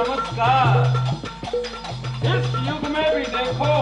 नमस्कार। इस युग में भी देखो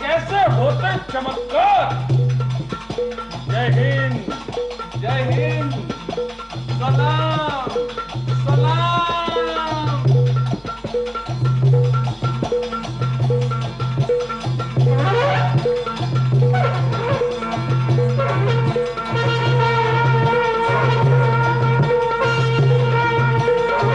कैसे होते चमत्कार। जय हिंद जय हिंद। सलाम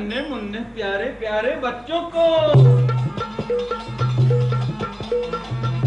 नन्हे मुन्ने प्यारे प्यारे बच्चों को।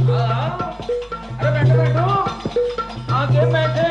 हाँ, अरे बैठो बैठो। आगे बैठे।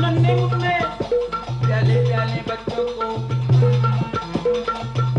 नन्हे मुन्ने। प्याले प्याले बच्चों को।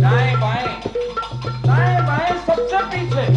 दाएँ बाएँ दाएँ बाएँ सबसे पीछे।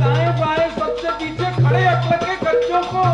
दाएँ बाएँ सबसे पीछे खड़े अकल के बच्चों को।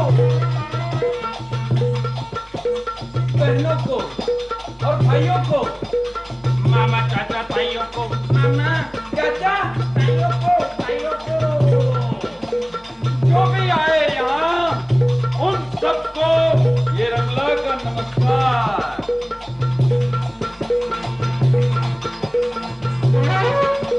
बहनों को। और भाइयों को मामा चाचा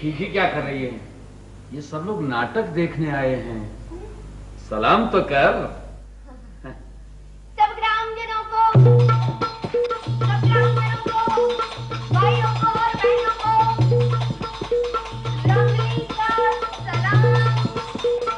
खीखी क्या कर रही है? ये सब लोग नाटक देखने आए हैं। सलाम तो कर। सब ग्रामजनों को सब ग्रामजनों को भाइयों को और बहनों को रंगली का सलाम।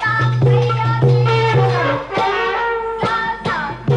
साथ भैया से साथ साथ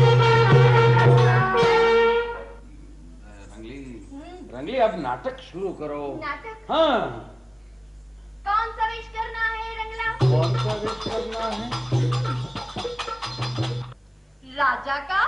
रंगली रंगली अब नाटक शुरू करो। नाटक? हाँ। राजा का?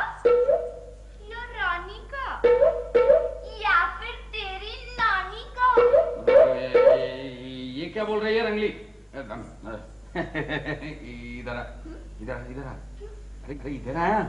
या रानी का? या फिर तेरी नानी का? ये, क्या बोल रही है रंगली? इधर इधर इधर अरे अरे इधर आया।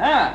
हाँ।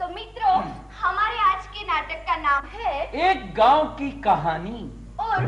तो मित्रों हमारे आज के नाटक का नाम है एक गाँव की कहानी। और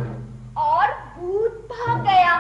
और भूत भाग गया।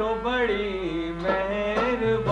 बैठो बड़ी मेहरबानी।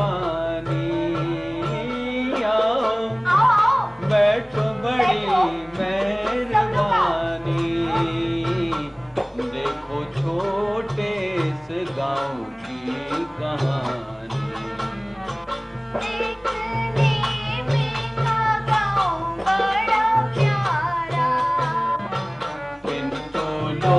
आओ बैठो बड़ी मेहरबानी। देखो छोटे से गाँव की कहानी।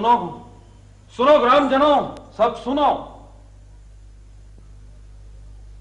सुनो। सुनो ग्रामजनों, सब सुनो।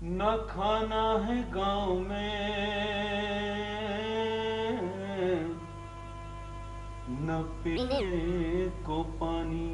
न खाना है गाँव में, न पीने को पानी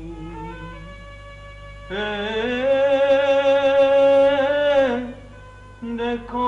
देखो,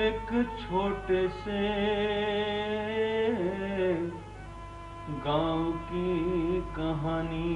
एक छोटे से गाँव की कहानी।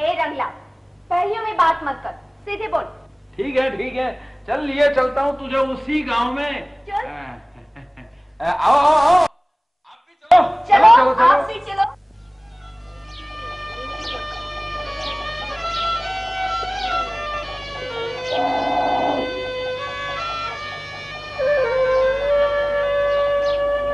ए रंगला पहलियों में बात मत कर सीधे बोल। ठीक है ठीक है। चल लिए चलता हूँ तुझे उसी गाँव में। चल। आ, आओ आओ आओ।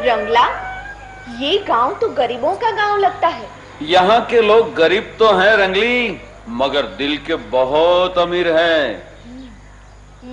रंगला ये गाँव तो गरीबों का गाँव लगता है। यहाँ के लोग गरीब तो हैं रंगली मगर दिल के बहुत अमीर हैं।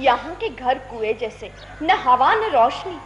यहाँ के घर कुएँ जैसे न हवा न रोशनी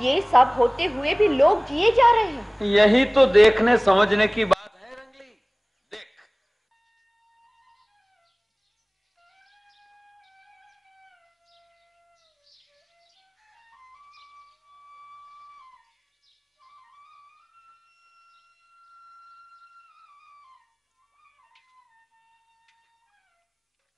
ये सब होते हुए भी लोग जिए जा रहे हैं। यही तो देखने समझने की बात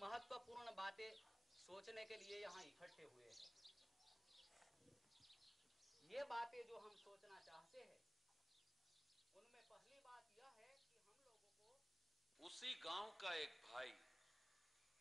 महत्वपूर्ण बातें सोचने के लिए यहाँ इकट्ठे हुए हैं। ये बातें जो हम सोचना चाहते हैं, उनमें पहली बात यह है कि हम लोगों को उसी गाँव का एक भाई,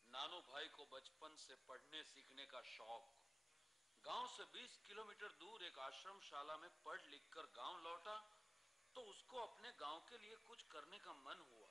नानो भाई को बचपन से पढ़ने सीखने का शौक। गाँव से 20 किलोमीटर दूर एक आश्रम शाला में पढ़ लिख कर गाँव लौटा तो उसको अपने गाँव के लिए कुछ करने का मन हुआ।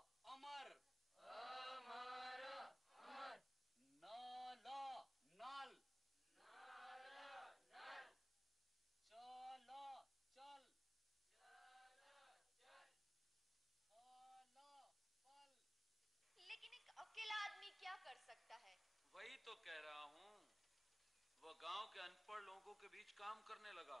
गाँव के अनपढ़ लोगों के बीच काम करने लगा।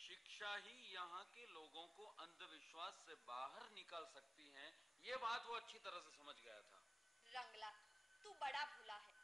शिक्षा ही यहाँ के लोगों को अंधविश्वास से बाहर निकाल सकती है। ये बात वो अच्छी तरह से समझ गया था। रंगला तू बड़ा भूला है।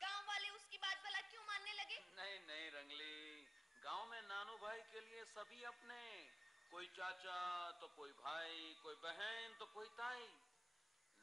गाँव वाले उसकी बात भला क्यों मानने लगे? नहीं नहीं रंगली गाँव में नानू भाई के लिए सभी अपने। कोई चाचा तो कोई भाई कोई बहन तो कोई ताई।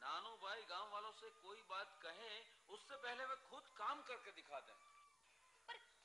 नानू भाई गाँव वालों से कोई बात कहे उससे पहले वे खुद काम करके दिखा दें।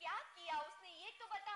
क्या किया उसने ये तो बता।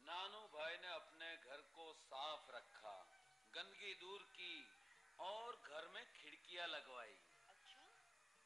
नानू भाई ने अपने घर को साफ़ रखा गंदगी दूर की और घर में खिड़कियाँ लगवाई। अच्छा।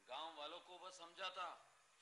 गाँव वालों को वह समझाता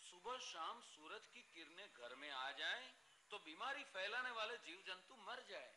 सुबह शाम सूरज की किरणें घर में आ जाएँ तो बीमारी फैलाने वाले जीव जंतु मर जाए।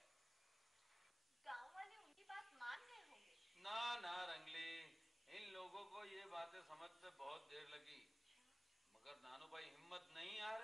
गाँव वाले उनकी बात मान गए होंगे। ना ना रंगली इन लोगों को ये बातें समझते बहुत देर लगी। मगर नानू भाई हिम्मत नहीं आ रहे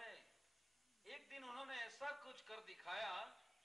एक दिन उन्होंने ऐसा कुछ कर दिखाया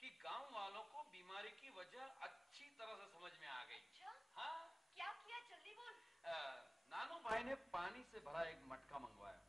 कि गाँव वालों को बीमारी की वजह अच्छी तरह से समझ में आ गई। अच्छा? हाँ। क्या किया? जल्दी बोल। आ, नानू भाई ने पानी से भरा एक मटका मंगवाया।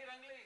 ही नहीं रंगली।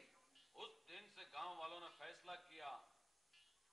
उस दिन से गाँव वालों ने फैसला किया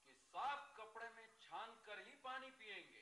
कि साफ़ कपड़े में छान कर ही पानी पिएँगे।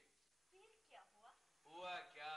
फिर क्या हुआ? हुआ क्या?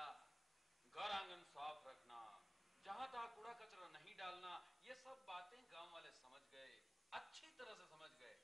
घर आँगन साफ़ रखना जहाँ तहां कूड़ा कचरा नहीं डालना ये सब बातें गाँव वाले समझ गए अच्छी तरह से समझ गए।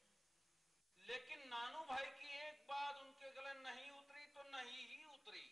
लेकिन नानू भाई की एक बात उनके गले नहीं उतरी तो नहीं ही उतरी।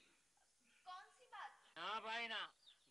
कौन सी बात? ना भाई ना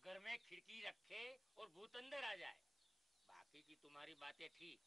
घर में खिड़की रखे और भूत अंदर आ जाए। बाकी की तुम्हारी बातें ठीक।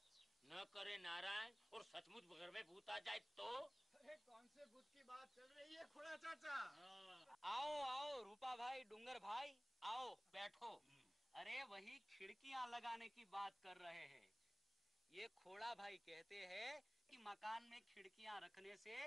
न करे नारायण और सचमुच घर में भूत आ जाए तो? अरे कौन से भूत की बात चल रही है खुड़ा चाचा? आओ आओ रूपा भाई डूंगर भाई आओ बैठो। अरे वही खिड़कियाँ लगाने की बात कर रहे हैं। ये खोड़ा भाई कहते हैं कि मकान में खिड़कियाँ रखने से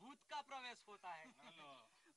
भूत का प्रवेश होता है।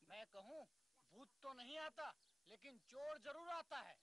मैं कहूँ भूत तो नहीं आता लेकिन चोर ज़रूर आता है।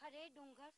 अरे डूंगर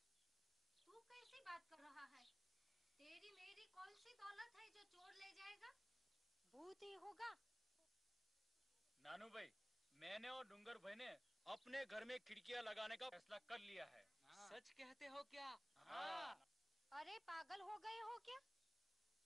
बात कर रहा है। तेरी मेरी कौन सी दौलत है जो चोर ले जाएगा? भूत ही होगा। नानू भाई मैंने और डूंगर भाई ने अपने घर में खिड़कियाँ लगाने का फैसला कर लिया है। सच कहते हो क्या? हाँ। अरे पागल हो गए हो क्या?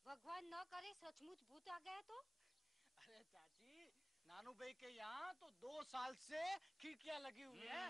भगवान न करे सचमुच भूत आ गया तो। अरे चाची नानू भाई के यहाँ तो दो साल से खिड़कियाँ लगी हुई है।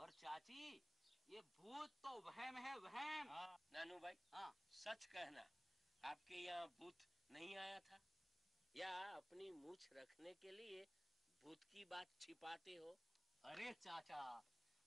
और चाची ये भूत तो वहम है वहम। हाँ। नानू भाई हाँ। सच कहना आपके यहाँ भूत नहीं आया था? या अपनी मूछ रखने के लिए भूत की बात छिपाते हो? अरे चाचा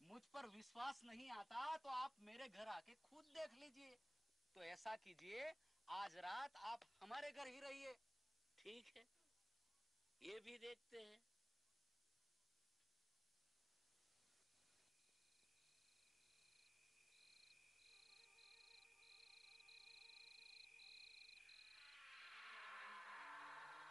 मुझ पर विश्वास नहीं आता तो आप मेरे घर आके खुद देख लीजिए। तो ऐसा कीजिए आज रात आप हमारे घर ही रहिए। ठीक है ये भी देखते हैं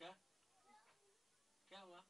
क्या क्या हुआ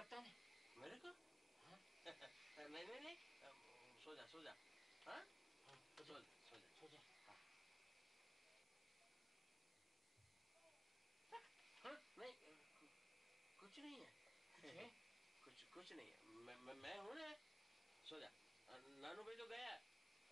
मेरे को नहीं नहीं नहीं सो जा सो जा हाँ सो जा सो जा सो जा हाँ नहीं कुछ नहीं है कुछ कुछ नहीं है मैं मैं, मैं हूँ ना सो जा नानू भाई तो गया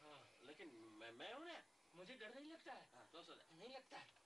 हाँ लेकिन मैं मैं हूँ ना मुझे डर नहीं लगता है। हाँ तो सो जा नहीं लगता है।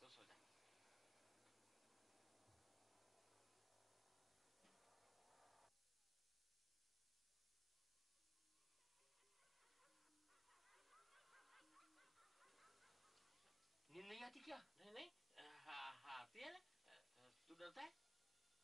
तो सो जा नींद नहीं आती क्या नहीं नहीं अ, हाँ हाँ आती है ना तू डरता है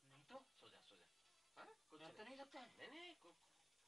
नहीं तो सो जा सो जा कुछ तो नहीं लगता है नहीं नहीं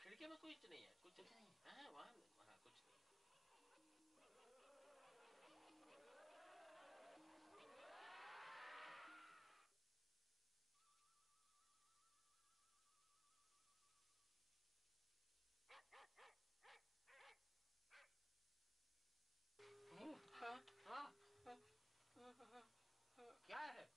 खिड़की में कुछ नहीं है कुछ नहीं हाँ वहाँ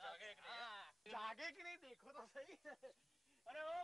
हाँ। जागे कि नहीं? देखो तो सही। अरे ओ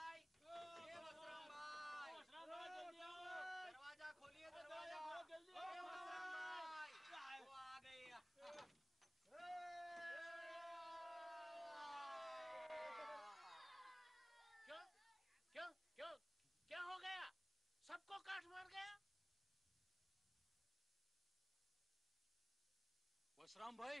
परशुराम भाई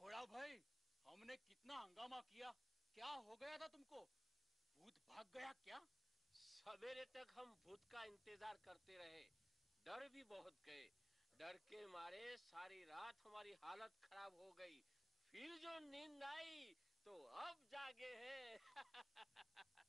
खोड़ा भाई हमने कितना हंगामा किया। क्या हो गया था तुमको? भूत भाग गया क्या? सवेरे तक हम भूत का इंतज़ार करते रहे। डर भी बहुत गए। डर के मारे सारी रात हमारी हालत खराब हो गई। फिर जो नींद आई तो अब जागे हैं।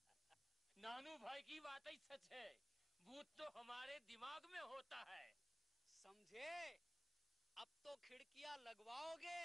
नानू भाई की बात ही सच है। भूत तो हमारे दिमाग में होता है। समझे? अब तो खिड़कियाँ लगवाओगे।